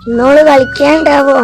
ഇന്നോൾ കളിക്കാണ്ടാവോ?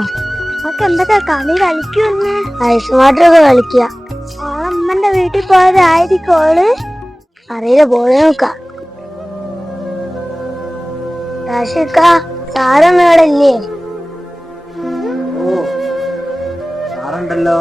എന്തൊക്കെ കളി കളിക്കുമെന്ന് ഐസ് വാട്ടറൊക്കെ കളിക്കുക ഓളമ്മന്റെ വീട്ടിൽ പോയതായിരിക്കും ഓൾ. അറിയില്ല പോയി നോക്കാം. രാശിക്ക സാറൊന്നും ഇവിടെ ഇല്ലേ? ഓ സാറുണ്ടല്ലോ.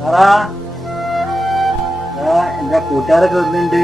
സാറാ. കൂട്ടുകാരൊക്കെ വന്നിട്ടുണ്ട്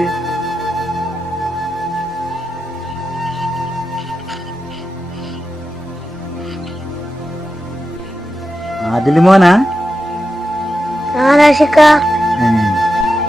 ആദിൽ മോനാ?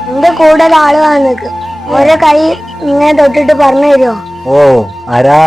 എന്റെ കൂടെ ആൾ വന്നിക്ക് ഓരോ കൈ ഇങ്ങനെ തൊട്ടിട്ട് പറഞ്ഞു തരുമോ ഓ ആരാ?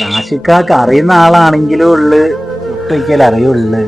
രാശിക്കാക്ക് അറിയുന്ന ആളാണെങ്കിലും ഉള്ളു. ഒട്ടുവയ്ക്കൽ അറിയുള്ളു.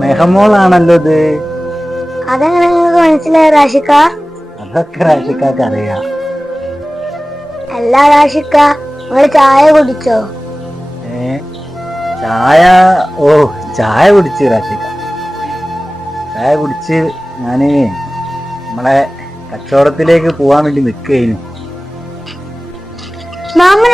മെഹമോളാണല്ലോ ഇത്. അതെങ്ങനെ നിങ്ങൾക്ക് മനസ്സിലായ രാശിക്ക അതൊക്കെ രാശിക്കാക്ക് അറിയാം അല്ല രാശിക്ക ചായ കുടിച്ചോ? ഏ ചായ ഓ ചായ കുടിച്ച് രാശിക്ക ചായ കുടിച്ച് ഞാൻ നമ്മളെ കച്ചവടത്തിലേക്ക് പോവാൻ വേണ്ടി നിൽക്കുകയായിരുന്നു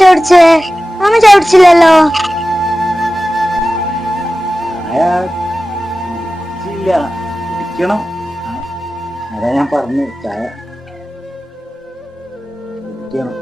ചോദിച്ചേ മാമ ചോദിച്ചില്ലല്ലോ ചായ കുടിച്ചില്ല. കുടിക്കണം. ആ, അതാ ഞാൻ പറഞ്ഞു ചായ കുടിക്കണം.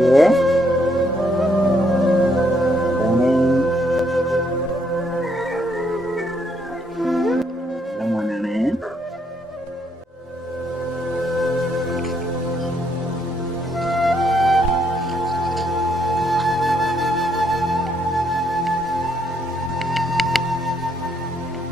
here.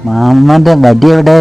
മാമന്റെ വടി എവിടെ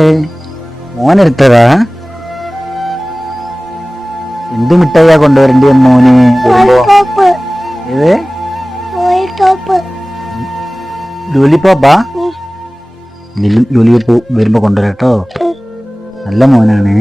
മോനെടുത്തതാ എന്ത് മിഠായിയാ കൊണ്ടുവരണ്ടേ മോന്? ഇത് ടോപ്പ് ലൂലിപ്പോപ്പാ ലൂലിപ്പോ വരുമ്പോ കൊണ്ടുവരാട്ടോ നല്ല മോനാണ്.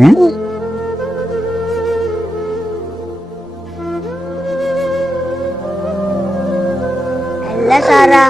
അല്ല സാറാ.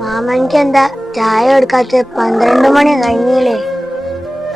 മാമനിക്ക് എന്താ ചായ കൊടുക്കാത്ത പന്ത്രണ്ട് മണി കഴിഞ്ഞില്ലേ?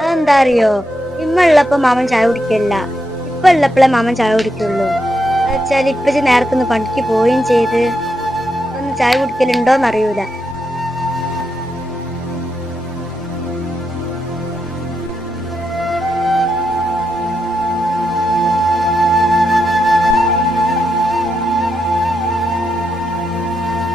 അതെന്താ അറിയോ? ഇമ്മ ഉള്ളപ്പോ മാമൻ ചായ കുടിക്കില്ല ഇപ്പൊ ഉള്ളപ്പോഴേ മാമൻ ചായ കുടിക്കുള്ളൂ. വെച്ചാൽ ഇപ്പൊ നേരത്തെ ഒന്ന് പണിക്ക് പോവുകയും ചെയ്ത് ഒന്ന് ചായ കുടിക്കലുണ്ടോന്ന് അറിയൂല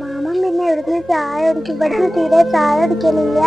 മാമൻ പിന്നെ ഇവിടുന്ന് ചായ കുടിക്കും? ഇവിടുന്ന് തീരെ ചായ കുടിക്കലില്ല.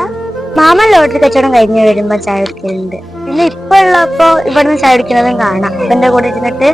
മാമൻ ലോട്ടറി കച്ചവടം കഴിഞ്ഞ് വരുമ്പോ ചായ കുടിക്കലുണ്ട്. പിന്നെ ഇപ്പൊ ഉള്ളപ്പോ ഇവിടുന്ന് ചായ കുടിക്കുന്നതും കാണാം. ഇവന്റെ കൂടെ ഇരുന്നിട്ട്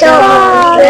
John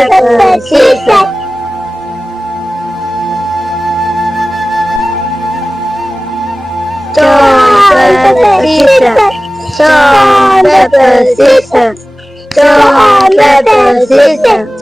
Pepper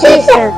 Season.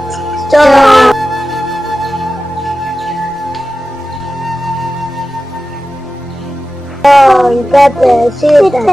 John Pepper Season.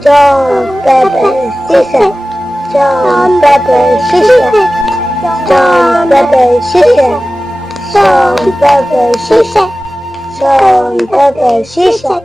John Pepper Season. John Pepper Season. John Pepper Season. John Pepper Season. John Pepper Season.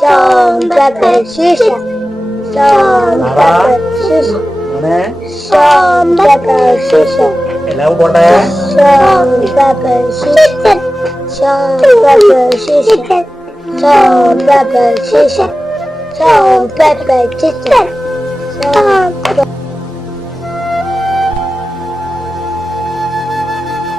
John Pepper. മോനെ John Pepper Season. എല്ലാവരും പോട്ടെ?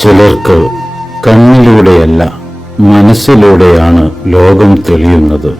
ചിലർക്ക് കണ്ണിലൂടെയല്ല മനസ്സിലൂടെയാണ് ലോകം തെളിയുന്നത്.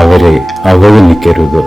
അവരെ അവഗണിക്കരുത്.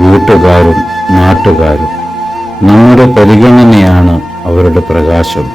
വീട്ടുകാരും നാട്ടുകാരും നമ്മുടെ പരിഗണനയാണ് അവരുടെ പ്രകാശം.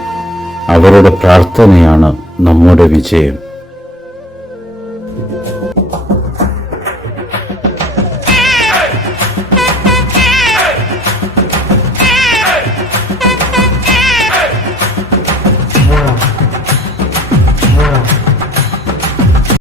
അവരുടെ പ്രാർത്ഥനയാണ് നമ്മുടെ വിജയം.